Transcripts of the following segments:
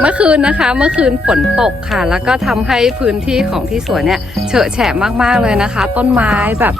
เมื่อคืนนะคะ เมื่อคืนฝนตกค่ะ แล้วก็ทำให้พื้นที่ของที่สวนเนี่ยเฉอะแฉะมากๆเลยนะคะ ต้นไม้แบบ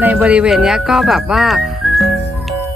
ในบริเวณเนี้ยก็แบบว่า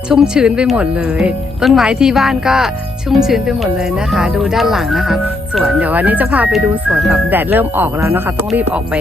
ชุ่มชื้นไปหมดเลย ต้นไม้ที่บ้านก็ชุ่มชื้นไปหมดเลยนะคะ ดูด้านหลังนะคะ สวนเดี๋ยววันนี้จะพาไปดูสวนแบบแดดเริ่มออกแล้วนะคะ ต้องรีบออกไป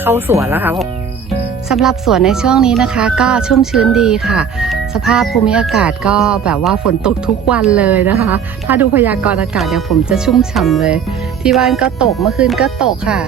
เข้าสวนแล้วค่ะสำหรับสวนในช่วงนี้นะคะ ก็ชุ่มชื้นดีค่ะ สภาพภูมิอากาศก็แบบว่าฝนตกทุกวันเลยนะคะ ถ้าดูพยากรณ์อากาศเนี่ยผมจะชุ่มฉ่ำเลย ที่บ้านก็ตกเมื่อคืนก็ตกค่ะ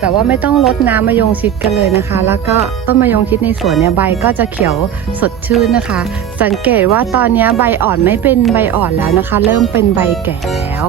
แต่ว่าไม่ต้องลดน้ำมะยงชิดกันเลยนะคะ แล้วก็ต้นมะยงชิดในสวนเนี่ยใบก็จะเขียวสดชื่นนะคะ สังเกตว่าตอนนี้ใบอ่อนไม่เป็นใบอ่อนแล้วนะคะ เริ่มเป็นใบแก่แล้ว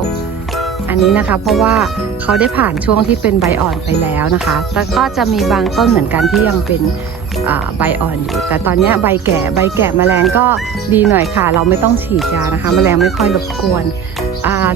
อันนี้นะคะเพราะว่าเขาได้ผ่านช่วงที่เป็นใบอ่อนไปแล้วนะคะ แล้วก็จะมีบางต้นเหมือนกันที่ยังเป็น ใบอ่อนอยู่ แต่ตอนนี้ใบแก่ใบแก่แมลงก็ดีหน่อยค่ะ เราไม่ต้องฉีดยานะคะแมลงไม่ค่อยรบกวน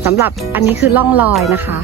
สำหรับอันนี้คือร่องรอยนะคะ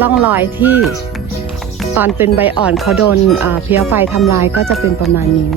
ร่องรอยที่ตอนเป็นใบอ่อนเขาโดนเพลี้ยไฟทำลายก็จะเป็นประมาณนี้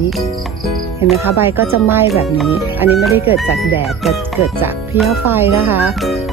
เห็นไหมคะใบก็จะไหม้แบบนี้ อันนี้ไม่ได้เกิดจากแดดแต่เกิดจากเพลี้ยไฟนะคะ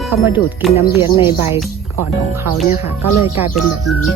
เข้ามาดูดกินน้ำเลี้ยงในใบ อ่อนของเขาเนี่ยค่ะ ก็เลยกลายเป็นแบบนี้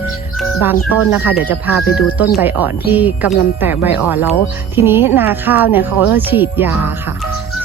บางต้นนะคะ เดี๋ยวจะพาไปดูต้นใบอ่อนที่กำลังแตกใบอ่อนแล้ว ทีนี้นาข้าวเนี่ยเขาก็ฉีดยาค่ะ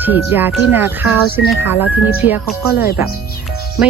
ฉีดยาที่นาข้าวใช่ไหมคะ แล้วทีนี้เพี้ยเขาก็เลยแบบ ไม่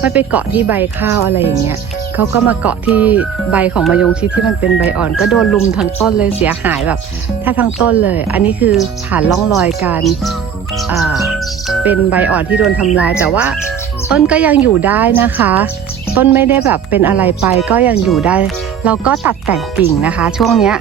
ไม่ไปเกาะที่ใบข้าวอะไรอย่างเงี้ยเขาก็มาเกาะที่ใบของมะยงชิดที่มันเป็นใบอ่อน ก็โดนลุมทั้งต้นเลยเสียหายแบบแทบทั้งต้นเลย อันนี้คือผ่านร่องรอยการอ่าเป็นใบอ่อนที่โดนทำลายแต่ว่า ต้นก็ยังอยู่ได้นะคะ ต้นไม่ได้แบบเป็นอะไรไปก็ยังอยู่ได้ เราก็ตัดแต่งกิ่งนะคะ ช่วงเนี้ย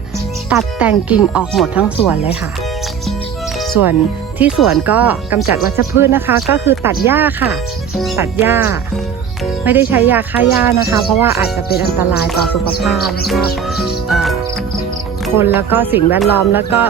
ตัดแต่งกิ่งออกหมดทั้งสวนเลยค่ะ ส่วนที่สวนก็กำจัดวัชพืชนะคะ ก็คือตัดหญ้าค่ะ ตัดหญ้า ไม่ได้ใช้ยาฆ่าหญ้านะคะ เพราะว่าอาจจะเป็นอันตรายต่อสุขภาพแล้วก็คนแล้วก็สิ่งแวดล้อมแล้วก็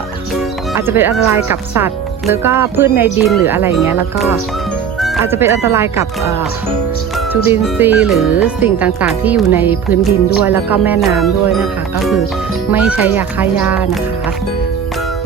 อาจจะเป็นอันตรายกับสัตว์หรือก็พืชในดินหรืออะไรอย่างเงี้ยแล้วก็ อาจจะเป็นอันตรายกับจุลินทรีย์หรือสิ่งต่างๆ ที่อยู่ในพื้นดินด้วยแล้วก็แม่น้ำด้วยนะคะ ก็คือไม่ใช้ยาฆ่าหญ้านะคะ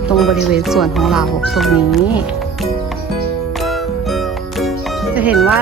ตรงบริเวณส่วนของเราตรงนี้ จะเห็นว่า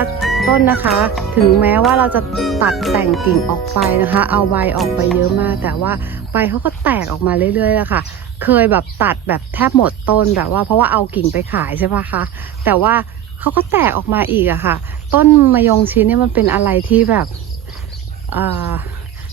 ต้นนะคะ ถึงแม้ว่าเราจะตัดแต่งกิ่งออกไปนะคะ เอาใบออกไปเยอะมาก แต่ว่าใบเขาก็แตกออกมาเรื่อยๆแล้วค่ะ เคยแบบตัดแบบแทบหมดต้นแบบว่าเพราะว่าเอากิ่งไปขายใช่ปะคะแต่ว่า เขาก็แตกออกมาอีกอะค่ะ ต้นมะยงชิดเนี่ยมันเป็นอะไรที่แบบ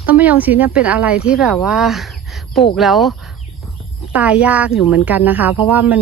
ต้นมะยงชิดเนี่ยเป็นอะไรที่แบบว่าปลูกแล้วตายยากอยู่เหมือนกันนะคะ เพราะว่ามัน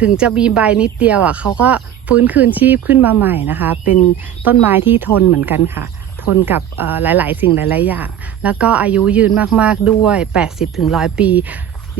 ถึงจะมีใบนิดเดียวอะเขาก็ฟื้นคืนชีพขึ้นมาใหม่นะคะ เป็นต้นไม้ที่ทนเหมือนกันค่ะ ทนกับหลาย ๆ สิ่งหลาย ๆ อย่าง แล้วก็อายุยืนมากๆด้วย 80ถึง100 ปี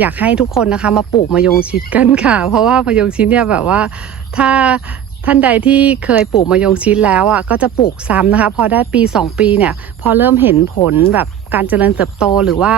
อยากให้ทุกคนนะคะ มาปลูกมะยงชิดกันค่ะ เพราะว่ามะยงชิดเนี่ยแบบว่าถ้า ท่านใดที่เคยปลูกมะยงชิดแล้วอะก็จะปลูกซ้ำนะคะ พอได้ปี 2 ปีเนี่ย พอเริ่มเห็นผลแบบการเจริญเติบโตหรือว่า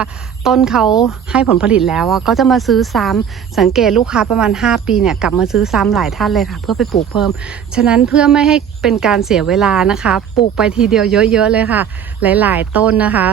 ต้นเขาให้ผลผลิตแล้วอะก็จะมาซื้อซ้ำสังเกตลูกค้าประมาณ 5 ปีเนี่ยกลับมาซื้อซ้ำหลายท่านเลยค่ะ เพื่อไปปลูกเพิ่ม ฉะนั้นเพื่อไม่ให้เป็นการเสียเวลานะคะ ปลูกไปทีเดียวเยอะๆเลยค่ะ หลาย ๆ ต้นนะคะ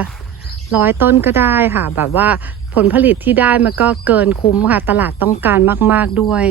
ร้อยต้นก็ได้ค่ะ แบบว่าผลผลิตที่ได้มันก็เกินคุ้มค่ะ ตลาดต้องการมาก ๆด้วย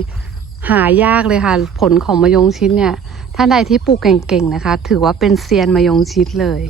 หายากเลยค่ะ ผลของมะยงชิดเนี่ย ท่านใดที่ปลูกเก่งๆนะคะ ถือว่าเป็นเซียนมะยงชิดเลย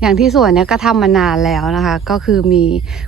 อย่างที่สวนเนี่ยก็ทำมานานแล้วนะคะ ก็คือมี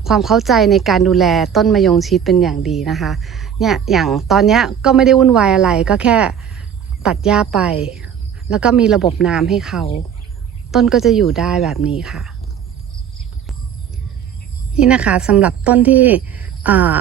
ความเข้าใจในการดูแลต้นมะยงชิดเป็นอย่างดีนะคะ เนี่ยอย่างตอนเนี้ยก็ไม่ได้วุ่นวายอะไรก็แค่ตัดหญ้าไป แล้วก็มีระบบน้ำให้เขา ต้นก็จะอยู่ได้แบบนี้ค่ะ นี่นะคะสำหรับต้นที่อ่า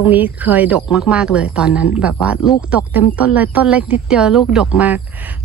ตรงนี้เคยดกมากๆเลยตอนนั้น แบบว่าลูกดกเต็มต้นเลยต้นเล็กนิดเดียวลูกดกมาก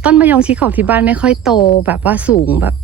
ต้นมะยงชิดของที่บ้านไม่ค่อยโตแบบว่าสูงแบบ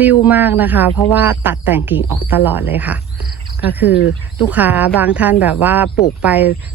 ริ้วมากนะคะ เพราะว่าตัดแต่งกิ่งออกตลอดเลยค่ะ ก็คือลูกค้าบางท่านแบบว่าปลูกไป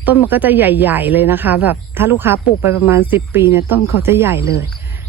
ต้นมันก็จะใหญ่ ๆเลยนะคะ แบบถ้าลูกค้าปลูกไปประมาณ 10 ปีเนี่ยต้นเขาจะใหญ่เลย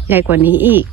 ใหญ่กว่านี้อีก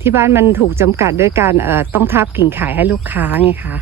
ที่บ้านมันถูกจำกัดด้วยการเอ่อต้องทาบกิ่งขายให้ลูกค้าไงคะ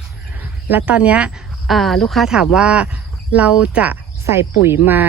และตอนเนี้ยลูกค้าถามว่า เราจะใส่ปุ๋ยไม้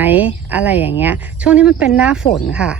อะไรอย่างเงี้ย ช่วงนี้มันเป็นหน้าฝนค่ะ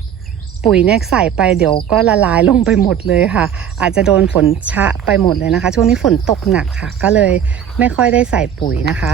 ปุ๋ยเนี่ยใส่ไปเดี๋ยวก็ละลายลงไปหมดเลยค่ะ อาจจะโดนฝนชะไปหมดเลยนะคะ ช่วงนี้ฝนตกหนักค่ะ ก็เลยไม่ค่อยได้ใส่ปุ๋ยนะคะ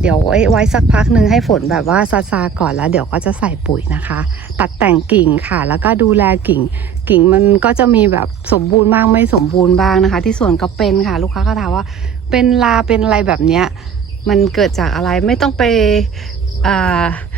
เดี๋ยวไว้ไว้สักพักหนึ่งให้ฝนแบบว่าซาซาๆก่อนแล้ว เดี๋ยวก็จะใส่ปุ๋ยนะคะ ตัดแต่งกิ่งค่ะ แล้วก็ดูแลกิ่ง กิ่งมันก็จะมีแบบสมบูรณ์บ้างไม่สมบูรณ์บ้างนะคะ ที่สวนก็เป็นค่ะ ลูกค้าก็ถามว่าเป็นลาเป็นอะไรแบบเนี้ย มันเกิดจากอะไรไม่ต้องไป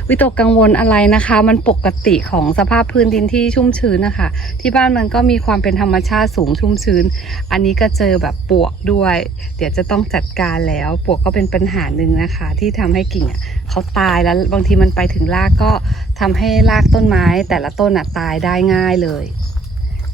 วิตกกังวลอะไรนะคะ มันปกติของสภาพพื้นดินที่ชุ่มชื้นนะคะ ที่บ้านมันก็มีความเป็นธรรมชาติสูงชุ่มชื้น อันนี้ก็เจอแบบปวกด้วย เดี๋ยวจะต้องจัดการแล้ว ปวกก็เป็นปัญหาหนึ่งนะคะ ที่ทำให้กิ่งเขาตายแล้วบางทีมันไปถึงรากก็ทำให้รากต้นไม้ แต่ละต้นตายได้ง่ายเลย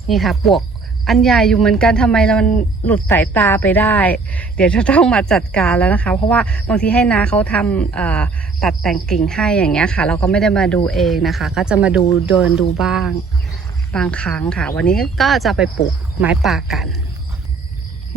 นี่ค่ะปวก อันใหญ่อยู่เหมือนกันทำไมมันหลุดสายตาไปได้ เดี๋ยวจะต้องมาจัดการแล้วนะคะ เพราะว่าบางทีให้นาเขาทำตัดแต่งกิ่งให้อย่างเงี้ยค่ะ เราก็ไม่ได้มาดูเองนะคะ ก็จะมาดูเดินดูบ้าง บางครั้งค่ะ วันนี้ก็จะไปปลูกไม้ป่ากัน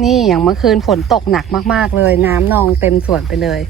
นี่อย่างเมื่อคืนฝนตกหนักมาก ๆ เลย น้ำนองเต็มสวนไปเลย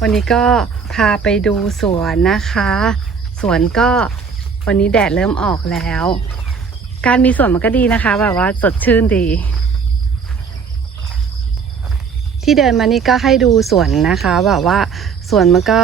วันนี้ก็พาไปดูสวนนะคะ สวนก็วันนี้แดดเริ่มออกแล้ว การมีสวนมันก็ดีนะคะ แบบว่าสดชื่นดี ที่เดินมานี่ก็ให้ดูสวนนะคะ แบบว่าสวนมันก็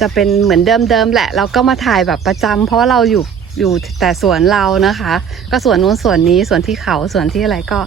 จะเป็นเหมือนเดิมๆแหละ เราก็มาถ่ายแบบประจำเพราะเราอยู่อยู่แต่สวนเรานะคะ ก็สวนนู้นสวนนี้สวนที่เขาสวนที่อะไรก็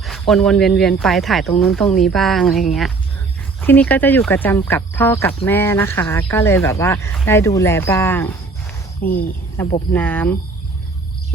วนๆเวียนๆไปถ่ายตรงนู้นตรงนี้บ้างอะไรเงี้ย ที่นี่ก็จะอยู่ประจำกับพ่อกับแม่นะคะ ก็เลยแบบว่าได้ดูแลบ้าง นี่ระบบน้ำ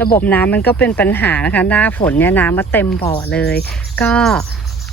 ระบบน้ำมันก็เป็นปัญหานะคะ หน้าฝนเนี่ยน้ำมาเต็มบ่อเลย ก็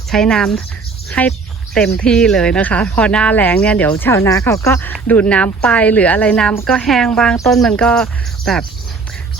ใช้น้ำให้เต็มที่เลยนะคะ พอหน้าแล้งเนี่ยเดี๋ยวชาวนาเขาก็ดูดน้ำไปหรืออะไรน้ำก็แห้งบ้างต้นมันก็แบบ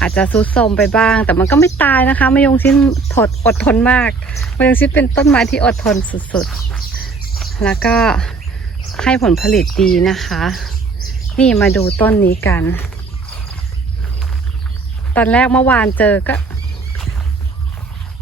อาจจะซุดโทมไปบ้าง แต่มันก็ไม่ตายนะคะมะยงชิดทดอดทนมากมะยงชิดเป็นต้นไม้ที่อดทนสุดๆ แล้วก็ให้ผลผลิตดีนะคะ นี่มาดูต้นนี้กัน ตอนแรกเมื่อวานเจอก็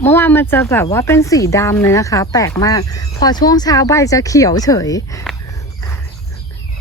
เมื่อวานมันจะแบบว่าเป็นสีดำเลยนะคะ แปลกมาก พอช่วงเช้าใบจะเขียวเฉย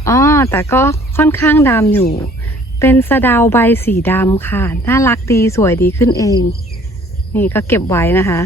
อ๋อแต่ก็ค่อนข้างดำอยู่ เป็นสะดาวใบสีดำค่ะ น่ารักดีสวยดีขึ้นเอง นี่ก็เก็บไว้นะคะ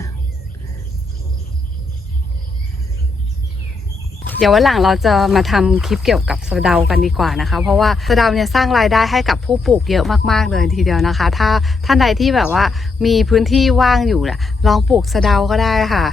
เดี๋ยววันหลังเราจะมาทำคลิปเกี่ยวกับสะเดากันดีกว่านะคะ เพราะว่าสะเดาเนี่ยสร้างรายได้ให้กับผู้ปลูกเยอะมากๆเลยทีเดียวนะคะ ถ้าท่านใดที่แบบว่ามีพื้นที่ว่างอยู่เนี่ยลองปลูกสะเดาก็ได้ค่ะ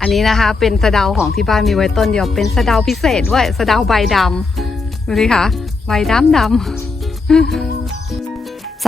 อันนี้นะคะเป็นสะเดาของที่บ้านมีไว้ต้นเดียวเป็นสะเดาพิเศษด้วยสะเดาใบดำดูดิคะใบดำดำ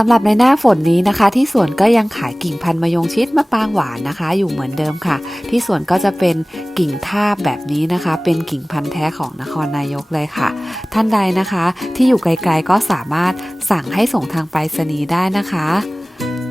สำหรับในหน้าฝนนี้นะคะ ที่สวนก็ยังขายกิ่งพันธุ์มะยงชิดมะปรางหวานนะคะ อยู่เหมือนเดิมค่ะ ที่สวนก็จะเป็นกิ่งท่าแบบนี้นะคะ เป็นกิ่งพันธุ์แท้ของนครนายกเลยค่ะ ท่านใดนะคะ ที่อยู่ไกลๆก็สามารถสั่งให้ส่งทางไปรษณีย์ได้นะคะ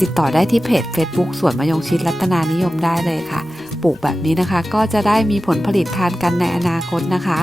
ติดต่อได้ที่เพจ Facebook สวนมะยงชิดรัตนานิยมได้เลยค่ะ ปลูกแบบนี้นะคะ ก็จะได้มีผลผลิตทานกันในอนาคตนะคะ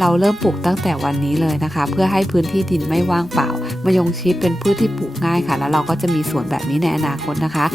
เราเริ่มปลูกตั้งแต่วันนี้เลยนะคะ เพื่อให้พื้นที่ดินไม่ว่างเปล่ามะยงชิดเป็นพืชที่ปลูกง่ายค่ะ แล้วเราก็จะมีสวนแบบนี้ในอนาคตนะคะ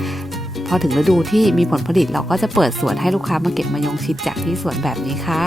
พอถึงฤดูที่มีผลผลิตเราก็จะเปิดสวนให้ลูกค้ามาเก็บมะยงชิดจากที่สวนแบบนี้ค่ะ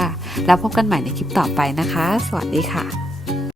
แล้วพบกันใหม่ในคลิปต่อไปนะคะ สวัสดีค่ะ